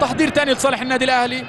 تحضير تاني لصالح النادي الأهلي.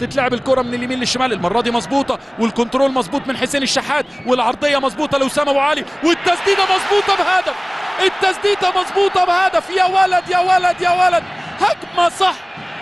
تتلعب الكرة من اليمين للشمال. المرة دي مظبوطة والكنترول مظبوط من حسين الشحات والعرضية مظبوطة لوسام أبو علي والتسديدة مظبوطة بهدف. التسديدة مظبوطة بهدف. يا ولد يا ولد يا ولد. هجمة صح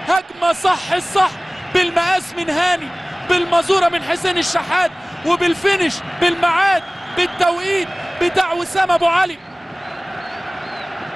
هجمة صح الصح. بالمقاس من هاني بالمزورة من حسين الشحات وبال finish بالمعاد بالتوقيت بتاع وسام أبو علي.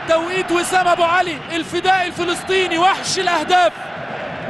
توقيت وسام أبو علي الفداء الفلسطيني وحش الأهداف.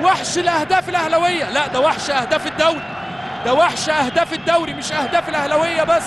وحش الأهداف الأهلاوية. لا ده وحش أهداف الدوري. ده وحش أهداف الدوري مش أهداف الأهلاوية بس.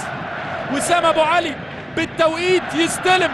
وسام أبو علي بالتوقيت يستلم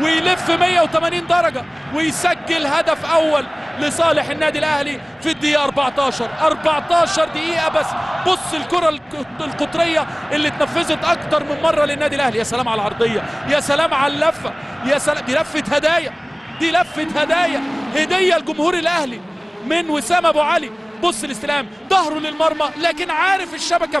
ويلف 180 درجة ويسجل هدف أول. لصالح النادي الأهلي في الدقيقة 14 14 دقيقة بس. بص الكرة الك- القطرية اللي اتنفذت أكتر من مرة للنادي الأهلي. يا سلام على العرضية. يا سلام على اللفة. يا سلام. دي لفة هدايا. دي لفة هدايا. هدية لجمهور الأهلي من وسام أبو علي. بص الاستلام. ظهره للمرمى. لكن عارف الشبكة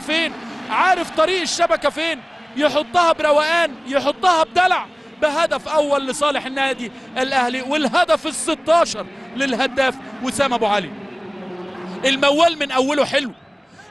فين؟ عارف طريق الشبكة فين؟ يحطها بروقان. يحطها بدلع. بهدف أول لصالح النادي الأهلي والهدف ال 16 للهداف وسام أبو علي. الموال من أوله حلو.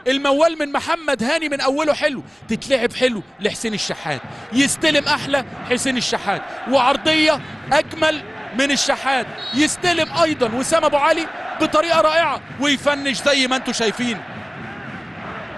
الموال من محمد هاني من أوله حلو. تتلعب حلو لحسين الشحات. يستلم أحلى حسين الشحات. وعرضية اجمل من الشحات. يستلم أيضا وسام أبو علي بطريقة رائعة. ويفنش زي ما أنتم شايفين.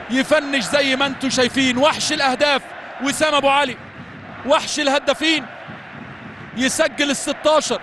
يفنش زي ما أنتم شايفين. وحش الأهداف وسام أبو علي. وحش الهدافين. يسجل ال 16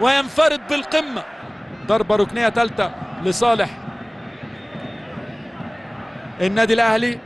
وينفرد بالقمة. ضربة ركنية ثالثة لصالح. النادي الأهلي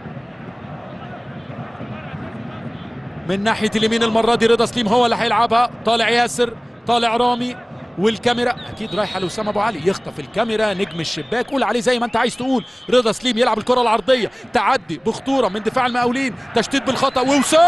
من ناحية اليمين المرة دي رضا سليم هو اللي هيلعبها طالع ياسر طالع رامي. والكاميرا أكيد رايحه لاسامه ابو علي يخطف الكاميرا نجم الشباك قول عليه زي ما انت عايز تقول رضا سليم يلعب الكره العرضيه تعدي بخطوره من دفاع المقاولين تشتيت بالخطا ووسام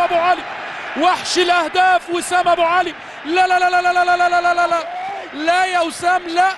ابو علي وحش الاهداف وسام ابو علي لا لا لا لا لا لا لا لا لا لا لا لا يا وسام لا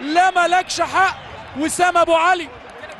لا مالكش حق وسام ابو علي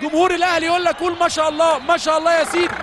جمهور الاهلي يقول لك قول ما شاء الله ما شاء الله يا سيدي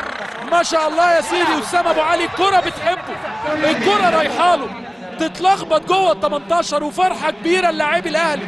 ما شاء الله يا سيدي وسام ابو علي الكره بتحبه الكره رايحه له تتلخبط جوه ال 18 وفرحة كبيرة للاعبي الأهلي.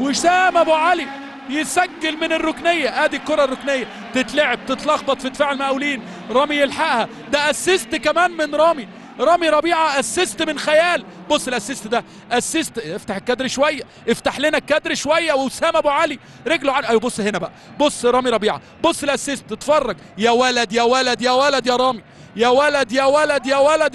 وسام أبو علي يسجل من الركنية. آدي الكرة الركنية تتلعب تتلخبط في دفاع المقاولين. رامي يلحقها. ده أسيست كمان من رامي. رامي ربيعة assist من خيال. بص ال assist ده assist. افتح الكادر شوية. افتح لنا الكادر شوية. وسام أبو علي رجله على أيوه بص هنا بقى. بص رامي ربيعة. بص ال assist. اتفرج. يا ولد يا ولد يا ولد يا رامي. يا ولد يا ولد يا ولد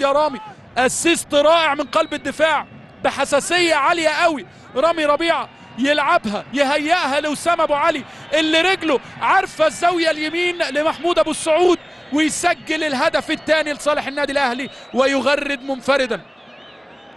يا رامي. assist رائع من قلب الدفاع بحساسية عالية قوي. رامي ربيعة يلعبها يهيئها لوسام أبو علي اللي رجله عارفة الزاوية اليمين لمحمود أبو السعود ويسجل الهدف الثاني لصالح النادي الأهلي ويغرد منفردا.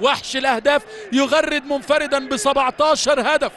وحش الأهداف يغرد منفردا ب 17 هدف.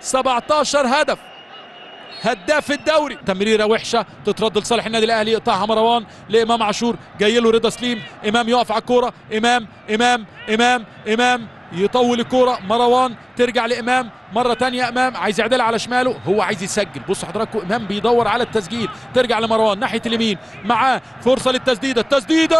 17 هدف. هداف الدوري تمريره وحشه تترد لصالح النادي الاهلي يقطعها مروان لامام عاشور جاي له رضا سليم امام يقف على الكوره امام امام امام امام يطول الكوره مروان ترجع لامام مره تانية امام عايز يعدلها على شماله هو عايز يسجل بصوا حضراتكم امام بيدور على التسجيل ترجع لمروان ناحيه اليمين معاه فرصه للتسديده التسديده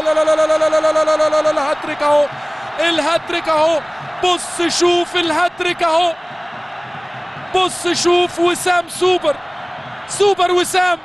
لا لا لا لا لا لا لا لا لا لا لا لا هاتريك اهو الهاتريك اهو بص شوف الهاتريك اهو بص شوف وسام سوبر سوبر وسام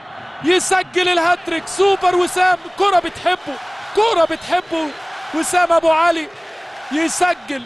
يسجل الهاتريك. سوبر وسام كرة بتحبه كرة بتحبه. وسام أبو علي يسجل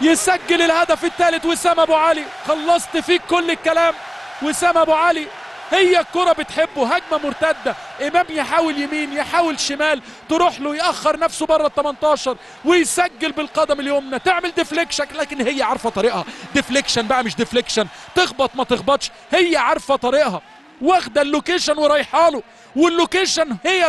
يسجل الهدف الثالث. وسام أبو علي خلصت فيك كل الكلام. وسام أبو علي هي الكرة بتحبه هجمة مرتدة. إمام يحاول يمين يحاول شمال. تروح له يأخر نفسه بره ال 18 ويسجل بالقدم اليمنى. تعمل deflection لكن هي عارفة طريقها. deflection بقى مش deflection تخبط ما تخبطش. هي عارفة طريقها. واخدة ال location ورايحة له. وال location هي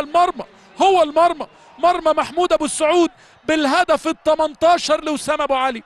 المرمى هو المرمى. مرمى محمود أبو السعود بالهدف ال 18 لوسام أبو علي.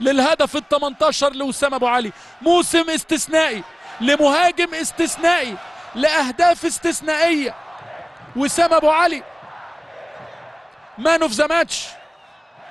للهدف ال 18 لوسام أبو علي. موسم استثنائي. لمهاجم استثنائي لأهداف استثنائية. وسام أبو علي. man of the match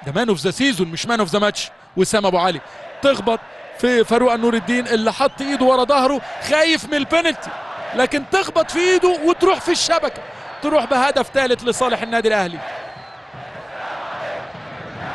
ده man of the season مش man of the match وسام أبو علي. تخبط في فاروق نور الدين اللي حط إيده ورا ظهره خايف من البنالتي. لكن تخبط في إيده وتروح في الشبكة. تروح بهدف ثالث لصالح النادي الأهلي.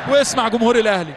واسمع جمهور الأهلي.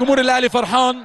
جمهور الأهلي فرحان.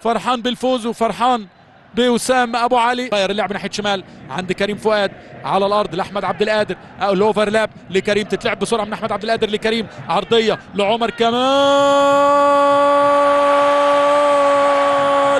فرحان بالفوز وفرحان بوسام أبو علي. غير اللعب ناحية شمال. عند كريم فؤاد على الأرض لأحمد عبد القادر. أو ال overlap لكريم تتلعب بسرعة من أحمد عبد القادر لكريم. عرضية لعمر كمال.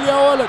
يا ولد.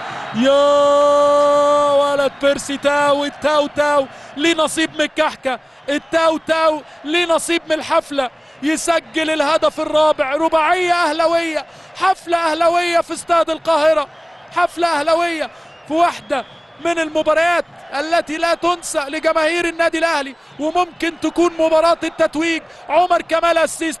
يا ولد بيرسي تاو. التاو تاو ليه نصيب من الكحكه التاو تاو ليه نصيب من الحفلة. يسجل الهدف الرابع. رباعيه أهلاوية حفلة أهلاوية في استاد القاهرة. حفلة أهلاوية في واحدة من المباريات التي لا تنسى لجماهير النادي الأهلي وممكن تكون مباراة التتويج. عمر كمال أسيست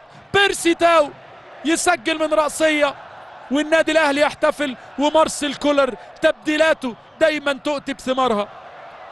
بيرسي تاو يسجل من رأسية والنادي الأهلي يحتفل ومارسيل كولر تبديلاته دايما تؤتي بثمارها.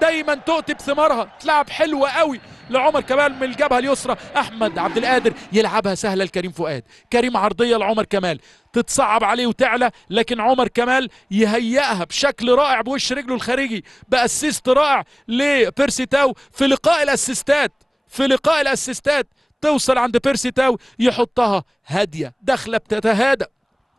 دايما تؤتي بثمارها. تلعب حلوة قوي لعمر كمال من الجبهة اليسرى. أحمد عبد القادر يلعبها سهلة لكريم فؤاد. كريم عرضية لعمر كمال. تتصعب عليه وتعلى لكن عمر كمال يهيئها بشكل رائع بوش رجله الخارجي. ب assist رائع لبيرسي تاو في لقاء الأسيستات. في لقاء الأسيستات. توصل عند بيرسي تاو يحطها هادية. داخلة بتتهادى.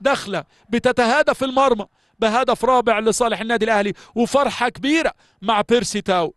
داخلة بتتهادى في المرمى. بهدف رابع لصالح النادي الأهلي وفرحة كبيرة مع بيرسي تاو.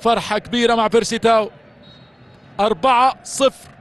فرحة كبيرة مع بيرسي تاو. 4 0